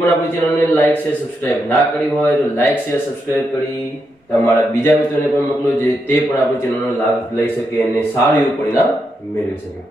પણ આપણી ચેનલને લાઈક શેર સબસ્ક્રાઇબ ના કરી હોય તો લાઈક શેર સબસ્ક્રાઇબ કરી તમારા બીજા મિત્રોને પણ મોકલો જે તે પણ આપણી ચેનલનો લાભ લઈ શકે અને સારું એવું પરિણામ મેળવી શકે.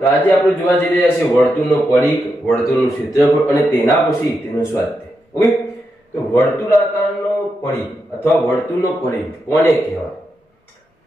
તો આજે આપણે જોવા જઈ રહ્યા છીએ વર્તુળનો પડીક વર્તુળનું ક્ષેત્રફળ અને તેના પછી તેનો સ્વાધ્યાય. ઓકે તો વર્તુળાકારનો પડીક અથવા વર્તુળનો પડીક કોને કહેવાય?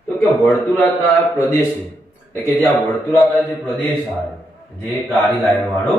તો કે વર્તુળાકાર પ્રદેશને, એટલે કે જે આ વર્તુળાકાર જે પ્રદેશ આવે, જે કાળી લાઈન વાળો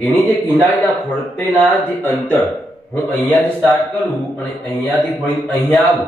એની જે કિનારીના ફરતેના જે અંતર, હું અહીંયાથી સ્ટાર્ટ કરું અને અહીંયાથી ફરી અહીંયા આવું,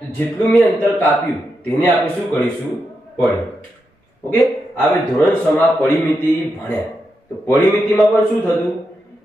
તો જેટલું મેં અંતર કાપ્યું, તેને આપણે શું કરીશું? પડી. ઓકે? આવે ધોરણ સમા પરિમિતિ ભણ્યા. તો પરિમિતિમાં પણ શું થતું?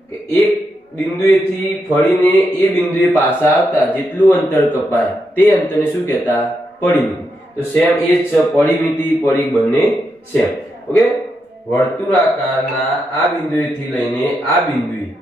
કે એક બિંદુએથી ફરીને એ બિંદુએ પાછા આવતા જેટલું અંતર કપાય, તે અંતરને શું કહેતા? પરિમિતિ. તો સેમ એ જ છે પરિમિતિ પડી બંને સેમ. ઓકે? વર્તુળાકારના આ બિંદુએથી લઈને આ બિંદુએ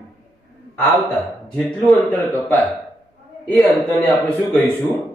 આવતા જેટલું અંતર કપાય, એ અંતરને આપણે શું કહીશું?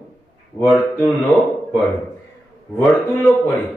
વર્તુળનો પડી. વર્તુળનો પડી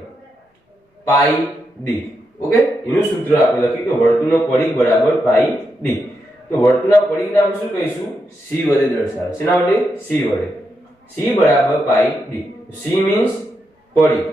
પાઈ ડી. ઓકે? એનું સૂત્ર આપણે લખ્યું કે વર્તુળનો પડી બરાબર પાઈ ડી. તો વર્તુળના પડીને આપણે શું કહીશું? સી વડે દર્શાવે. શેના વડે? સી વડે. સી બરાબર પાઈ ડી. સી મીન્સ પડી.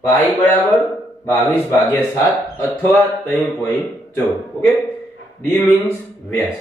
પાઈ બરાબર 22 ભાગ્યા સાત અથવા 3.14 ઓકે ડી મીન્સ વ્યાસ.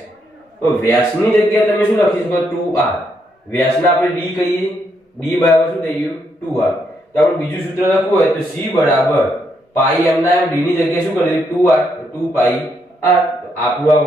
તો વ્યાસની જગ્યાએ તમે શું લખી શકો? 2r વ્યાસને આપણે ડી કહીએ. ડી બરાબર શું થઈ ગયું? ટુ આર તો આપણે બીજું સૂત્ર લખવું હોય તો સી બરાબર પાઈ એમ ના એમ ડી ની જગ્યાએ શું કરી two R two pi R આપણું આ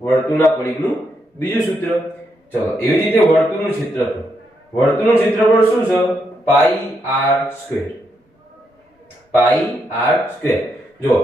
વર્તુળના પરિઘનું બીજું સૂત્ર. ચલો, એવી જ રીતે વર્તુળનું ક્ષેત્રફળ. વર્તુળનું ક્ષેત્રફળ શું છે? Pi R square pi r square જો,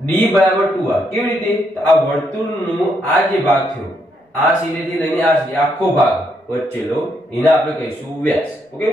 d બરાબર 2r કેવી રીતે? તો આ વર્તુળનું આ જે ભાગ થયો, આ સિરેથી લઈને આ સુધી, આખો ભાગ વચ્ચેનો એને આપણે કહીશું વ્યાસ. ઓકે?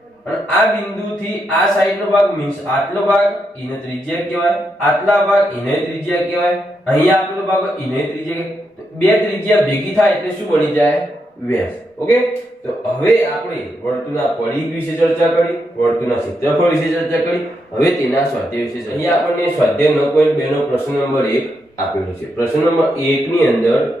અને આ બિંદુથી આ સાઈડનો ભાગ મીન્સ આટલો ભાગ, એને ત્રિજ્યા કહેવાય. આટલા ભાગ, એને ત્રિજ્યા કહેવાય. અહીંયા આપેલો ભાગ એને ત્રિજ્યા બે ત્રિજ્યા ભેગી થાય એટલે શું બની જાય? વ્યાસ. ઓકે? તો હવે આપણે વર્તુળના પરિઘ વિશે ચર્ચા કરી. વર્તુળના ક્ષેત્રફળ વિશે ચર્ચા કરી. હવે તેના સ્વાધ્યાય વિશે. અહીંયા આપણને સ્વાધ્યાય 9.2 નો પ્રશ્ન નંબર એક આપેલો છે. પ્રશ્ન નંબર 1 ની અંદર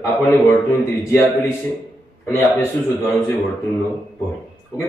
આપણને વર્તુળની ત્રિજ્યા આપેલી છે અને આપણે શું શોધવાનું છે? વર્તુળનો પરિઘ ઓકે?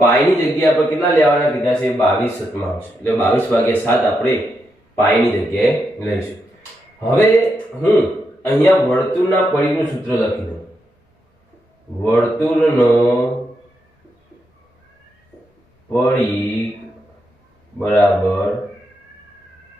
પાયની જગ્યાએ આપણે કેટલા લેવાના કીધા છે? 22 સતમાંશ. એટલે 22 ભાગ્યા સાત આપણે પાયની જગ્યાએ લઈશું. હવે હું અહીંયા વર્તુળના પરિનું સૂત્ર લખી દઉં. વર્તુળનો પરિઘ બરાબર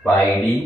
પાયડી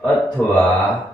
અથવા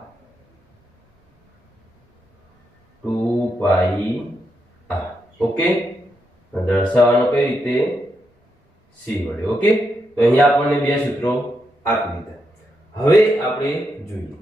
ટુ પાઈ આર ઓકે? દર્શાવવાનો કઈ રીતે? સી વડે. ઓકે? તો અહીંયા આપણને બે સૂત્રો આપી દીધા. હવે આપણે જોઈએ.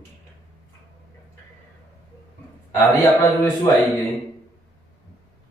આવી આપણા જોડે શું આવી ગઈ?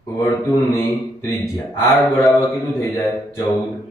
વર્તુળની ત્રિજ્યા. R બરાબર કેટલું થઈ જાય? 14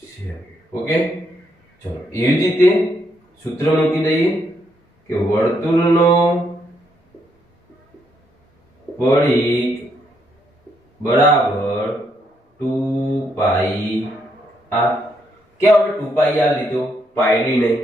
છે. ઓકે ચલો. એવી જ રીતે સૂત્ર મૂકી દઈએ કે વર્તુળનો પરિઘ બરાબર 2 પાઈ આ કેમ આપણે 2 પાઈ આ લીધો? પાયડી નહીં.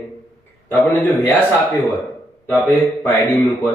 તો આપણને જો વ્યાસ આપ્યો હોય, તો આપણે d મૂકવો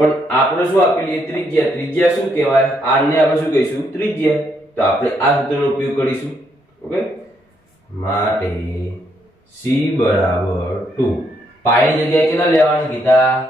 પણ આપણે શું આપેલી એ ત્રિજ્યા? ત્રિજ્યા શું કહેવાય? r ને આપણે શું કહીશું? ત્રિજ્યા. તો આપણે આ સૂત્રનો ઉપયોગ કરીશું. ઓકે? માટે c બરાબર 2 પાઈ ની જગ્યાએ કેટલા લેવાના કીધા?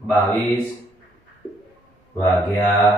22 ભાગ્યા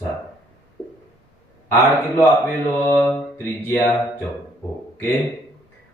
7 r કેટલો આપેલો? ત્રિજ્યા 14 ઓકે?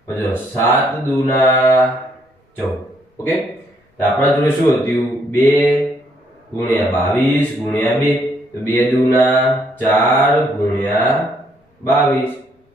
પછી 7 દુના 14 ઓકે? તો આપણા જોડે શું હતું? બે ગુણ્યા 22 ગુણ્યા બે. તો બે દુના ચાર ગુણ્યા 22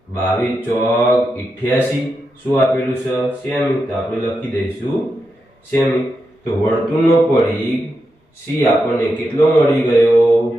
22 ચોક 88 શું આપેલું છે? સેમી. તો આપણે લખી દઈશું સેમી. તો વર્તુળનો પરિઘ સી આપણને કેટલો મળી ગયો?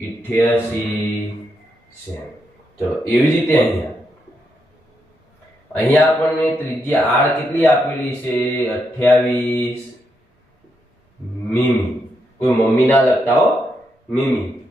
88 સેમી. ચલો, એવી જ રીતે અહીંયા. અહીંયા આપણને ત્રિજ્યા r કેટલી આપેલી છે? 28 મીમી. કોઈ મમ્મી ના લખતા હો? મીમી.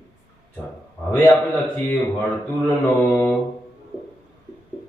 ચાલો, હવે આપણે લખીએ વર્તુળનો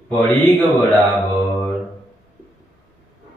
પરિઘ બરાબર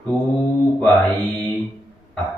2 પાઈ r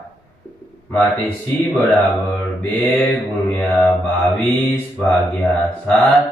માટે સી બરાબર બે ગુણ્યા બાવીસ ભાગ્યા સાત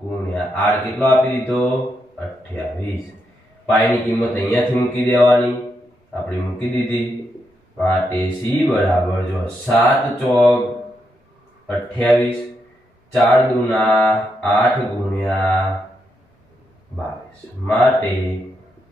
ગુણ્યા આર કેટલો આપી દીધો? અઠ્યાવીસ. પાઈની કિંમત અહીંયાથી મૂકી દેવાની. આપણે મૂકી દીધી. માટે સી બરાબર જો સાત ચોક અઠ્યાવીસ, ચાર દુના આઠ ગુણ્યા બાવીસ. માટે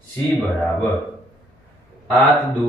સી બરાબર આઠ દુ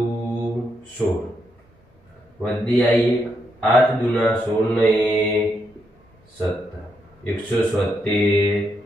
સોળ. વધી આવીએ આઠ દુના સોળ ને સત્તર. એકસો સોતેર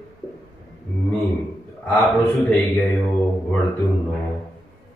મીમી. આ આપણો શું થઈ ગયો વર્તુળનો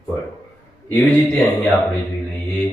પડ એવી જ રીતે અહીંયા આપણે જોઈ લઈએ.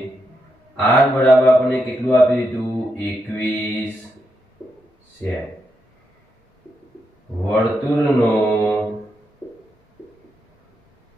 આર બરાબર આપણને કેટલું આપી દીધું? એકવીસ સેમ. વર્તુળનો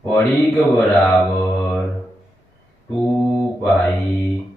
પડીક બરાબર ટુ પાઈ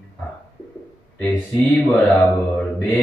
તે સી બરાબર બે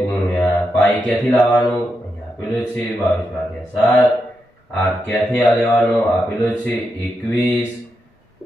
ગુણ્યા પાઈ ક્યાંથી લાવવાનો? અહીંયા આપેલો છે, બાવીસ ભાગ્યા સાત. આર ક્યાંથી આ લેવાનો? આપેલો છે એકવીસ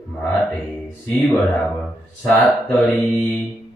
માટે સી બરાબર સાત તળી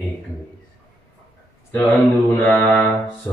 એકવીસ. ત્રણ દુના સ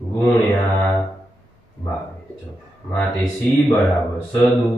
ગુણ્યા બાવીસ. માટે સી બરાબર સદુ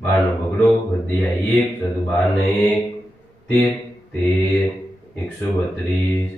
બારનો બગડો વધ્યા એક સદુ બાર ને એક, તેર તેર, એકસો બત્રીસ.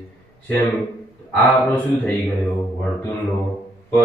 સેમ આ આપણો શું થઈ ગયો વર્તુળનો તો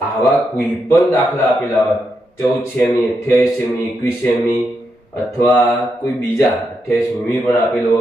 આવા કોઈ પણ દાખલા આપેલા હોય ચૌદ સેમી અઠ્યાવીસ સેમી એકવીસ સેમી અથવા કોઈ બીજા અઠ્યાવીસ મીમી પણ આપેલો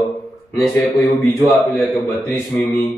ને સિવાય કોઈ એવો બીજો આપેલો હોય કે બત્રીસ મીમી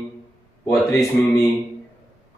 પોત્રીસ મીમી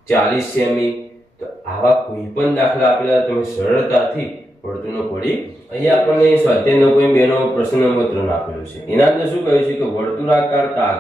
ચાલીસ સેમી તો આવા કોઈ પણ દાખલા આપેલા તમે સરળતાથી વર્તુળનો પડી અહીંયા આપણને સ્વાધ્યાય નવ પોઈન્ટ બેનો પ્રશ્ન નંબર ત્રણ આપેલો છે. એના અંદર શું કહ્યું છે કે વર્તુળાકાર કાગ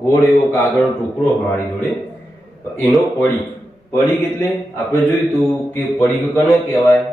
ગોળ એવો કાગળનો ટુકડો મારી જોડે, એનો પડી. પડીક એટલે આપણે જોયું કે પડીક કોને કહેવાય?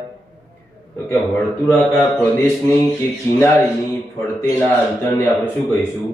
તો કે વર્તુળાકાર પ્રદેશની કે કિનારીની ફરતેના અંતરને આપણે શું કહીશું?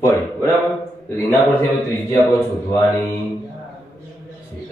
પડી, બરાબર? તો એના પરથી આપણે ત્રિજ્યા પણ શોધવાની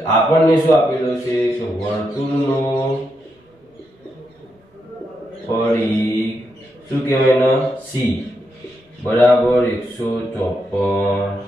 આપણને શું આપેલો છે? કે વર્તુળનો પડી શું કહેવાય ને સી. બરાબર, એકસો ચોપન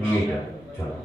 મીટર.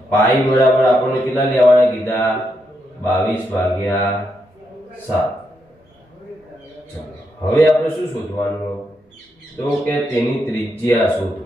પાઈ બરાબર આપણને કેટલા લેવાના કીધા? બાવીસ ભાગ્યા સાત. હવે આપણે શું શોધવાનું તો કે તેની ત્રિજ્યા શોધો.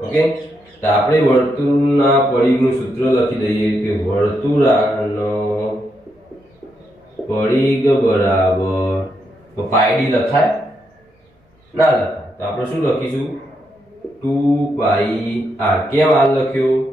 ઓકે? તો આપણે વર્તુળના પરિઘનું સૂત્ર લખી દઈએ કે વર્તુળાનો પરિઘ બરાબર, તો પાયડી લખાય? ના લખાય. તો આપણે શું લખીશું? Two pi R. કેમ આર લખ્યો?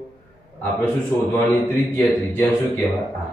આપણે શું શોધવાની? ત્રિજ્યા ત્રિજ્યા શું કહેવાય? આ.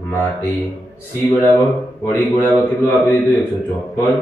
માટે સી બરાબર વળી બરાબર કેટલું આપી દીધું? એકસો ચોપન.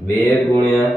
બે ગુણ્યા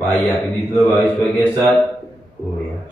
પાઈ આપી દીધો. બાવીસ વાગ્યા સાત ગુણ્યા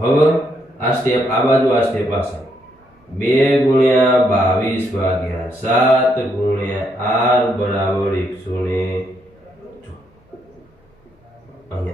હવે આ સ્ટેપ આ બાજુ આ સ્ટેપ પાસે. બે ગુણ્યા બાવીસ ભાગ્યા સાત ગુણ્યા આર બરાબર એકસો ને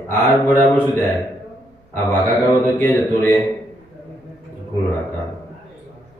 આર બરાબર શું થાય? આ ભાગાકારમાં તો ક્યાં જતો રે. ગુણાકાર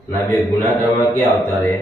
ના, બે ગુણાકારમાં ક્યાં આવતા રે?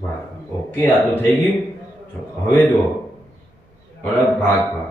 ભાગ ઓકે તો થઈ ગયું. હવે જો ઓના ભાગ ભાગ.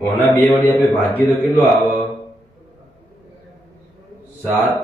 ઓના બે વડે આપણે ભાગીએ તો કેટલો આવે? સાત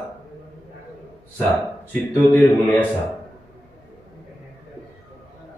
સાત. સિત્તોતેર ગુણ્યા સાત.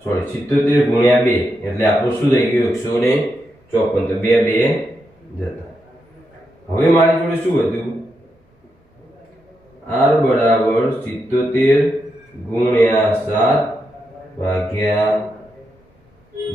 સોરી સિત્તોતેર ગુણ્યા બે. એટલે આપણું શું થઈ ગયું? એકસો ને ચોપન. તો બે બે જતા. હવે મારી જોડે શું હતું આર બરાબર સિત્તોતેર ગુણ્યા સાત ભાગ્યા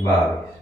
બાવીસ.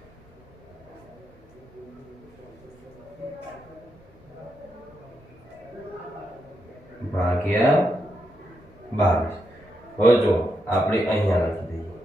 ભાગ્યા બાવીસ. હવે જો આપણે અહીંયા લખી દઈએ.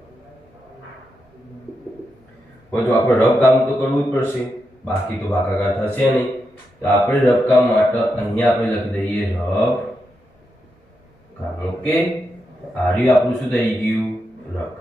હવે જો આપણે રફ કામ તો કરવું જ પડશે. બાકી તો ભાગાકાર થશે નહીં. તો આપણે રફ માટે અહીંયા આપણે લખી દઈએ રબ કામ ઓકે આર્યું આપણું શું થઈ ગયું? રફ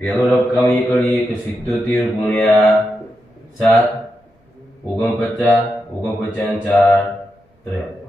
પહેલો રબકામ એ કરીએ કે સિત્તોતેર ગુણ્યા સાત, ઓગણપચાસ ઓગણપચાસ ચાર, ત્રેપન.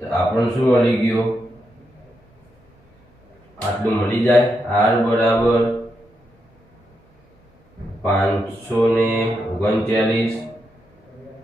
તો આપણને શું મળી ગયો? આટલું મળી જાય. આર બરાબર પાંચસો ને ઓગણચાલીસ.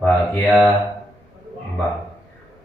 ભાગ્યા બાર.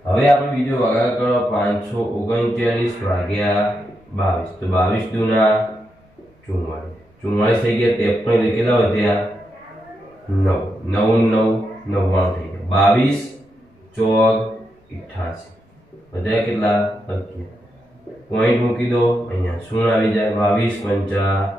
હવે આપણે બીજો ભાગાકાર કરો, પાંચસો ઓગણચાલીસ ભાગ્યા બાવીસ. તો બાવીસ દુના ચુમ્માળીસ. ચુમ્માળીસ થઈ ગયા, ત્રેપન કેટલા વધ્યા નવ. નવ નવ, નવ્વાણું થઈ ગયા. બાવીસ ચોગ અઠ્ઠાસી વધ્યા કેટલા? અગિયાર પોઈન્ટ મૂકી દો, અહીંયા શું આવી જાય? બાવીસ પંચા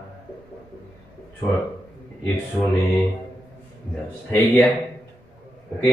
છ, એકસો ને દસ. થઈ ગયા? ઓકે?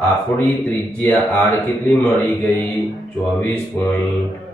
આપણી ત્રિજ્યા આર કેટલી મળી ગઈ? ચોવીસ પોઈન્ટ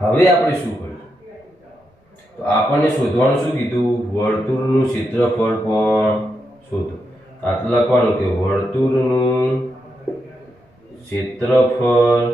હવે આપણે શું કર્યું તો આપણને શોધવાનું શું કીધું? વર્તુળનું ક્ષેત્રફળ પણ શોધો. આટલું લખવાનું કે વર્તુળનું ક્ષેત્રફળ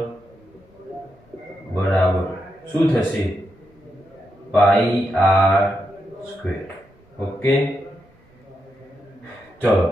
બરાબર શું થશે? Pi R square. ઓકે? ચલો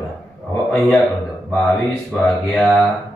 હવે અહીંયા કરી દો બાવીસ ભાગ્યા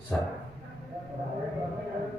સાત.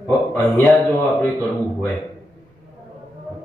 હવે અહીંયા જો આપણે કરવું હોય,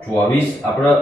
ચોવીસ આપણે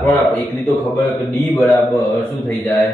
પણ આપણે એકલી તો ખબર કે ડી બરાબર શું થઈ જાય?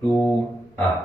ટુ, આ.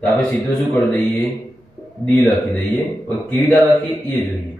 તો આપણે સીધું શું કરી દઈએ? ડી લખી દઈએ. પણ કેવી રીતે લખીએ? એ જોઈએ.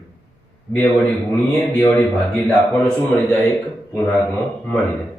બે વડે ગુણીએ, બે વડે ભાગીએ, એટલે આપણને શું મળી જાય? એક પૂર્ણાંકમાં મળી જાય.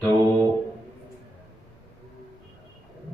તો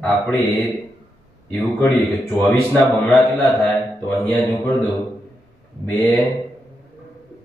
આપણે એવું કરીએ કે ચોવીસના બમણા કેટલા થાય? તો અહીંયા જો કરી દઉં. બે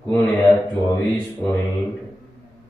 ગુણ્યા ચોવીસ પોઈન્ટ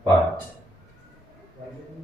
પાંચ.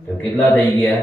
તો કેટલા થઈ ગયા?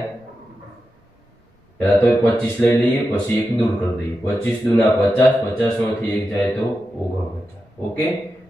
પહેલા તો પચીસ લઈ લઈએ, પછી એક દૂર કરી દઈએ. પચીસ દૂના પચાસ પચાસમાંથી એક જાય તો ઓગણપચાસ. ઓકે?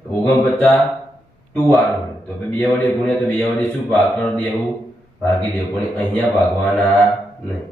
ઓગણપચાસ ટુ આર તો બે વડે ગુણ્યા તો બે વડે શું ભાગ કરી દેવું? ભાગી દેવું. પણ અહીંયા ભાગવાના નહીં.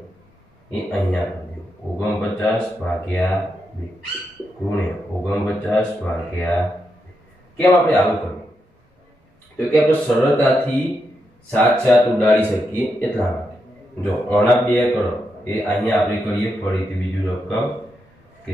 એ અહીંયા દેવું ઓગણપચાસ ભાગ્યા બે. ગુણ્યા ઓગણપચાસ ભાગ્યા કેમ આપણે આવું કર્યું તો કે આપણે સરળતાથી સાત સાત ઉડાડી શકીએ એટલા માટે. જો ઓણા બે કરો, એ અહીંયા આપણે કરીએ ફરીથી બીજું રકમ કે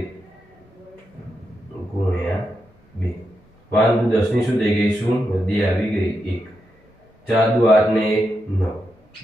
ગુણ્યા બે. પાંચ દસની શું થઈ ગઈ? શું બધી આવી ગઈ. એક. ચાર દુ આઠ ને નવ.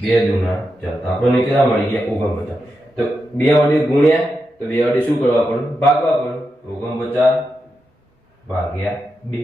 બે દુના ચાર. આપણને કેટલા મળી ગયા? ઓગણપચાસ. તો બે વડે ગુણ્યા, તો બે વડે શું કરવા પડે? ભાગવા પડે. ઓગણપચાસ ભાગ્યા બે.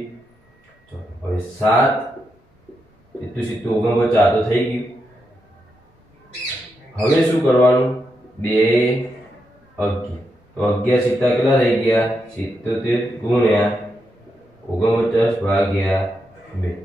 હવે સાત, સીધું સીધું ઓગણપચાસ તો થઈ ગયું. હવે શું કરવાનું? બે અગિયાર. તો અગિયાર સીતા કેટલા થઈ ગયા? સિત્તોતેર ગુણ્યા ઓગણપચાસ ભાગ્યા બે.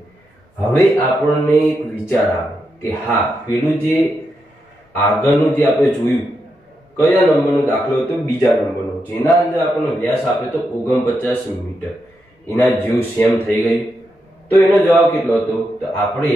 હવે આપણને એક વિચાર આવે કે હા, પેલું જે આગળનું જે આપણે જોયું કયા નંબરનો દાખલો હતો? બીજા નંબરનો. જેના અંદર આપણને વ્યાસ આપે તો ઓગણપચાસ મીટર. એના જીવ સેમ થઈ ગયું. તો એનો જવાબ કેટલો હતો? તો આપણે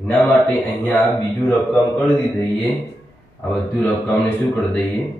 એના માટે અહીંયા બીજું રકમ કરી દઈએ આ બધું રકમને શું કરી દઈએ?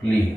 ક્લિયર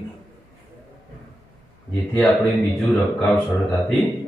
જેથી આપણે બીજું રકમ સરળતાથી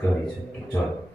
કરી શકીએ. ચલો.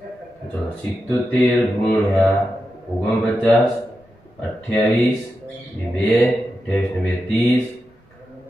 ચલો. સિત્તોતેર ગુણ્યા ઓગણપચાસ અઠ્યાવીસ બે. અઠ્યાવીસ ને બે ત્રીસ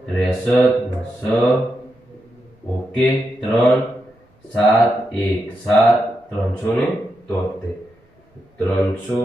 ત્રેસઠ ને છ ઓકે ત્રણ સાત એક સાત ત્રણસો ને તોતેર ત્રણસો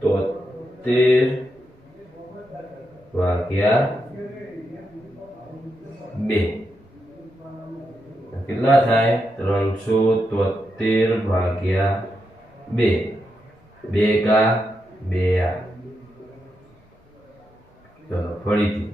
તોતેર ભાગ્યા બે કેટલા થાય ત્રણસો તોતેર ભાગ્યા બે બે કા બે આ ચલો ફરીથી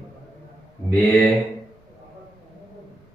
બે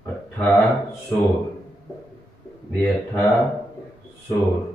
અઠ્ઠા સોળ. બે અઠ્ઠા સોળ.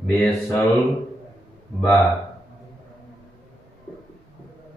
બે સંગ બાર.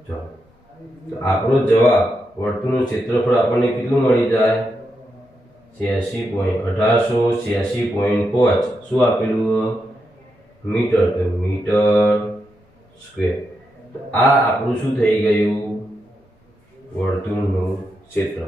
ચલો. તો આપણો જવાબ વર્તુળનું ક્ષેત્રફળ આપણને કેટલું મળી જાય? છ્યાસી પોઈન્ટ અઢારસો, છ્યાસી પોઈન્ટ પાંચ. શું આપેલું? મીટર તો મીટર સ્ક્વેર. આ આપણું શું થઈ ગયું? વર્તુળનું ક્ષેત્ર.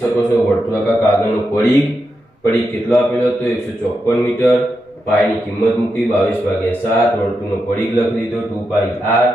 શકો છો, વર્તુળાકાર કાગળનો પડીક પડીક કેટલો આપેલો હતો? એકસો ચોપન મીટર. પાયની કિંમત મૂકી બાવીસ ભાગ્યા સાત. વર્તુળનો પડીક લખી દીધો, ટુ પાઈ આર.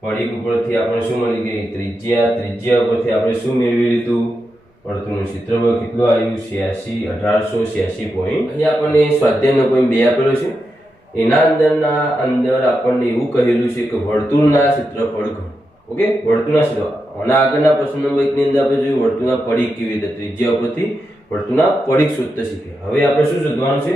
પડીક ઉપરથી આપણે શું મળી ગઈ? ત્રિજ્યા. ત્રિજ્યા ઉપરથી આપણે શું મેળવી લીધું? વર્તુળનું ક્ષેત્રફળ કેટલું આવ્યું? છ્યાસી, અઢારસો છ્યાસી પોઈન્ટ અહીંયા આપણને સ્વાધ્યાયનો પોઈન્ટ બે આપેલો છે. એના અંદરના અંદર આપણને એવું કહેલું છે કે વર્તુળના ક્ષેત્રફળ ઘણું ઓકે? વર્તુળના ક્ષેત્ર આના આગળના પ્રશ્ન નંબર એકની અંદર આપણે જોયું, વર્તુળના પડીક કેવી રીતે ત્રિજ્યા ઉપરથી વર્તુળના પડીક શોધતા શીખ્યા હવે આપણે શું શોધવાનું છે?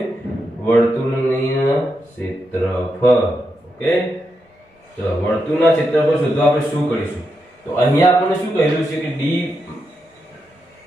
વર્તુળની ક્ષેત્રફળ. ઓકે? તો વર્તુળના ક્ષેત્રફળ શોધવા આપણે શું કરીશું? તો અહીંયા આપણને શું કહેલું છે કે ડી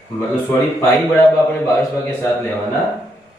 મતલબ સોરી પાઈ બરાબર આપણે બાવીસ વાગ્યા સાત લેવાના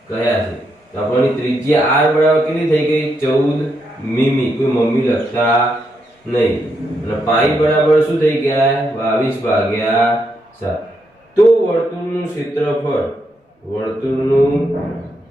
કહ્યા છે. તો આપણને ત્રિજ્યા આર બરાબર કેટલી થઈ ગઈ? ચૌદ. મીમી. કોઈ મમ્મી લખતા નહીં. અને પાઈ બરાબર શું થઈ ગયા? બાવીસ ભાગ્યા સાત. તો વર્તુળનું ક્ષેત્રફળ વર્તુળનું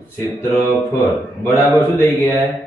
ક્ષેત્રફળ બરાબર શું થઈ ગયા?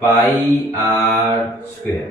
Pi R square.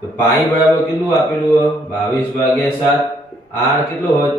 તો પાઈ બરાબર કેટલું આપેલું હોય? બાવીસ ભાગ્યા સાત. આર કેટલો હોય?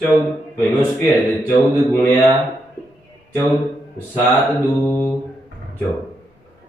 ચૌદ. તો એનો સ્ક્વેર એટલે ચૌદ ગુણ્યા ચૌદ. સાત દુ ચૌદ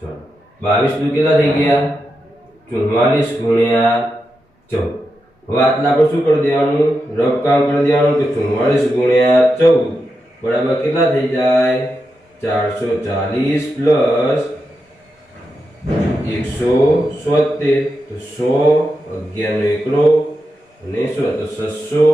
ચલો બાવીસ દુ કેટલા થઈ ગયા? ચુમ્માલીસ ગુણ્યા ચૌદ હવે આટલા આપણે શું કરી દેવાનું? રફ કામ કરી દેવાનું કે ચુમ્માલીસ ગુણ્યા ચૌદ? બરાબર કેટલા થઈ જાય? ચારસો ચાલીસ પ્લસ એકસો સોતેર તો સો અગિયારનો એકલો અને સો, તો છસો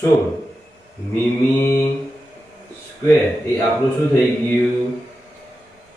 સોળ. મીમી સ્ક્વેર એ આપણું શું થઈ ગયું?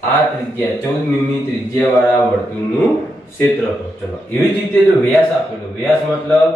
આ ત્રિજ્યા ચૌદ મીમી ત્રિજ્યા વાળા વર્તુળનું ક્ષેત્રફળ. ચલો, એવી જ રીતે જો વ્યાસ આપેલો, વ્યાસ મતલબ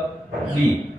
ડી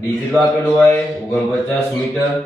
ડી કેટલો આપેલો હોય? ઓગણપચાસ મીટર.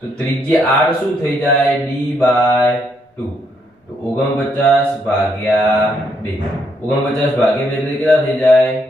તો ત્રિજ્યા આર શું થઈ જાય? D by two. તો ઓગણપચાસ ભાગ્યા બે. ઓગણપચાસ ભાગ્યા બે એટલે કેટલા થઈ જાય?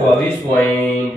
ચોવીસ પોઈન્ટ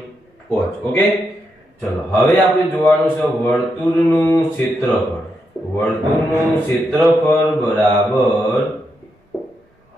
પાંચ. ઓકે? ચલો, હવે આપણે જોવાનું છે વર્તુળનું ક્ષેત્રફળ. વર્તુળનું ક્ષેત્રફળ બરાબર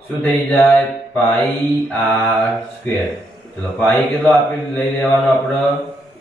શું થઈ જાય? Pi R square. ચલો, પાઈ કેટલો આપેલ લઈ લેવાનો આપણે?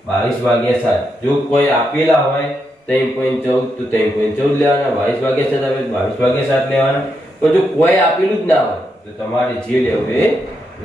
બાવીસ ભાગ્યા સાત. જો કોઈ આપેલા હોય ત્રણ પોઈન્ટ ચૌદ, તો ત્રણ પોઈન્ટ ચૌદ લેવાના. બાવીસ ભાગ્યા સાત આવે બાવીસ ભાગ્યા સાત લેવાના. પણ જો કોઈ આપેલું જ ના હોય, તો તમારે જે લેવું એ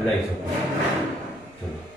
લઈ શકો. ચલો.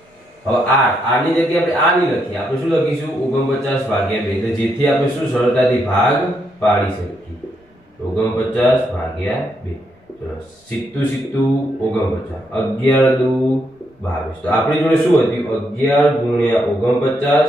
હવે આર આની જગ્યાએ આપણે આ નહીં લખીએ. આપણે શું લખીશું? ઓગણપચાસ ભાગ્યા બે. એટલે જેથી આપણે શું સરળતાથી ભાગ પાડી શકીએ. ઓગણપચાસ ભાગ્યા બે. ચલો સિત્તું સિત્તું ઓગણપચાસ. અગિયાર દુ બાવીસ. તો આપણી જોડે શું હતું? અગિયાર ગુણ્યા ઓગણપચાસ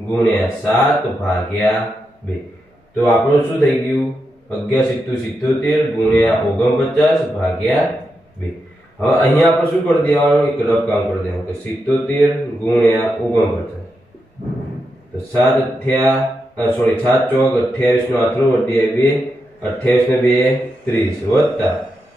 ગુણ્યા સાત ભાગ્યા બે. તો આપણું શું થઈ ગયું? અગિયાર સિત્તું સિત્તોતેર ગુણ્યા ઓગણપચાસ ભાગ્યા હવે અહીંયા આપણે શું કરી દેવાનું? એક રકમ કામ કરી દેવાનું કે સિત્તોતેર ગુણ્યા ઓગણપચાસ. તો સાત અઠ્યા સોરી સાત ચોક અઠ્યાવીસ નો આટલો વધી બે, અઠ્યાવીસ ને બે ત્રીસ. વત્તા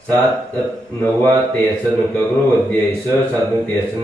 સાત નવા ત્રેસઠ નો કગરો વધી સ સાત નો ત્રેસઠ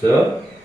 સ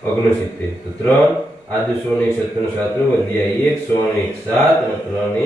ઓગણસિત્તેર. તો ત્રણ, આજે સો ને સત્તર સાતરો વધી એક, સો ને એક સાત અને ત્રણ ને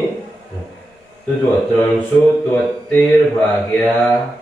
તો જો ત્રણસો તોતેર ભાગ્યા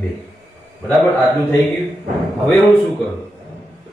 બે. બરાબર? આટલું થઈ ગયું. હવે હું શું કરું?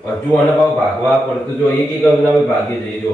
હજુ આને ભાવ ભાગવા પડતું જો એક એક આપણે ભાગી જઈ જો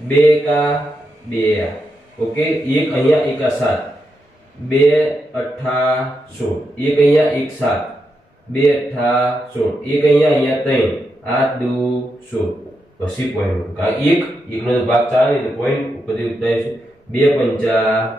બે કા બે આ. ઓકે? એક અહીંયા, એક સાત. બે અઠ્ઠા સોળ. એક અહીંયા, એક સાત. બે અઠ્ઠા સોળ. એક અહીંયા અહીંયા ત્રણ. આ દુ, સોળ. પછી પોઈન્ટ કારણ એક, એકનો ભાગ ચાલે એટલે પોઈન્ટ ઉપરથી ઉતારે છે બે પંચા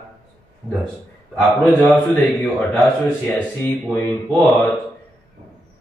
દસ. આપણો જવાબ શું થઈ ગયો? અઢારસો છ્યાસી પોઈન્ટ પાંચ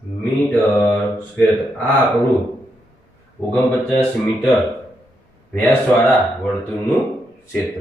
મીટર સ્ક્વેર આ આપણું ઓગણપચાસ મીટર વ્યાસવાળા વર્તુળનું ક્ષેત્ર.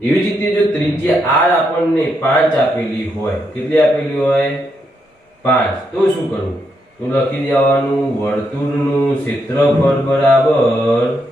એવી જ રીતે જો ત્રિજ્યા આર આપણને પાંચ આપેલી હોય, કેટલી આપેલી હોય? પાંચ. તો શું કરવું? તો લખી દેવાનું વર્તુળનું ક્ષેત્રફળ બરાબર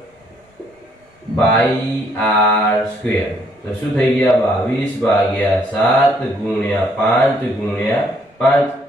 પાઈ આર સ્ક્વેર. તો શું થઈ ગયા? બાવીસ ભાગ્યા સાત ગુણ્યા પાંચ ગુણ્યા પાંચ.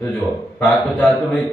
તો જો પાંચ તો ચાલતું નહીં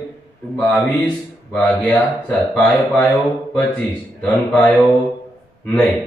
બાવીસ ભાગ્યા સાત, પાયો પાયો પચીસ, ધન પાયો નહીં.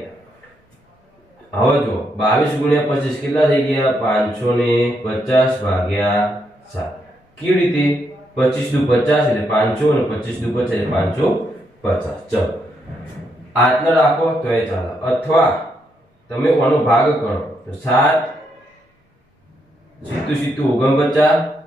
હવે જો બાવીસ ગુણ્યા પચીસ કેટલા થઈ ગયા? પાંચસો ને પચાસ ભાગ્યા સાત. કેવી રીતે? પચીસ દુ પચાસ એટલે પાંચસો અને પચીસ દુ પચાસ એટલે પાંચસો પચાસ. ચલો. આટલો રાખો તો એ ચાલે. અથવા તમે આનો ભાગ કરો. તો સાત, સીધું સીધું ઓગણપચાસ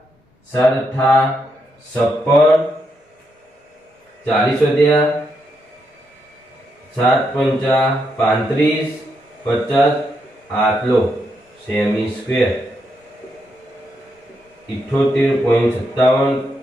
અઠા છપ્પન ચાલીસ વધ્યા. સાત પંચા પાંત્રીસ, પચાસ, આટલો સેમી સ્ક્વેર. ઇઠોતેર પોઈન્ટ સત્તાવન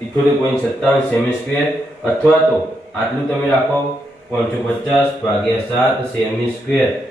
ઇઠોતેર પોઈન્ટ સત્તાવન સેમી સ્ક્વેર. અથવા તો આટલું તમે રાખો પાંચસો પચાસ ભાગ્યા સાત સેમી સ્ક્વેર.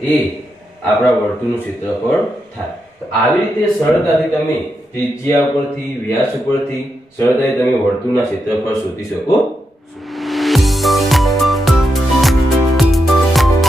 એ આપણા વર્તુળનું ક્ષેત્રફળ થાય. આવી રીતે સરળતાથી તમે ત્રિજ્યા ઉપરથી વ્યાસ ઉપરથી સરળતાથી તમે વર્તુળના ક્ષેત્રફળ શોધી શકો.